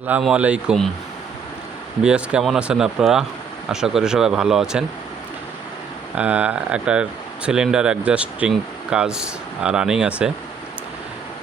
আসসালামু আলাইকুম। বিএস কেমন আছেন আপনারা? আশা করি সবাই ভালো আছেন। একটা সিলিন্ডার অ্যাডজাস্টিং কাজ রানিং আছে।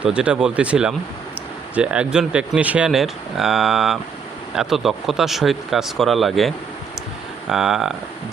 তো যেটা বলতেছিলাম যে একজন টেকনিশিয়ানের এত দক্ষতার সহিত কাজ করা লাগে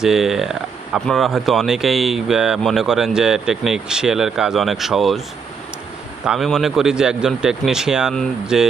যে আপনারা হয়তো অনেকেই মনে করেন যে টেকনিশিয়ালের কাজ অনেক সহজ। তা আমি মনে করি যে একজন টেকনিশিয়ান যে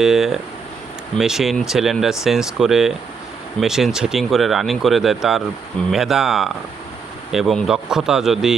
মেশিন সিলিন্ডার চেঞ্জ করে, মেশিন সেটিং করে, রানিং করে দেয়, তার মেধা এবং দক্ষতা যদি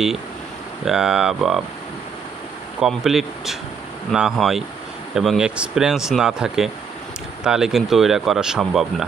কমপ্লিট না হয় এবং এক্সপিরিয়েন্স না থাকে, তাহলে কিন্তু এটা করা সম্ভব না।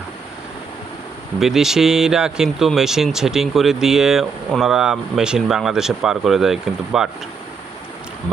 বিদেশিরা কিন্তু মেশিন সেটিং করে দিয়ে ওনারা মেশিন বাংলাদেশে পার করে দেয় কিন্তু, বাট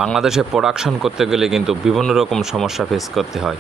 বাংলাদেশে প্রোডাকশন করতে গেলে কিন্তু বিভিন্ন রকম সমস্যা ফেস করতে হয়।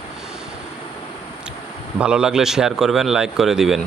ভালো লাগলে শেয়ার করবেন লাইক করে দিবেন।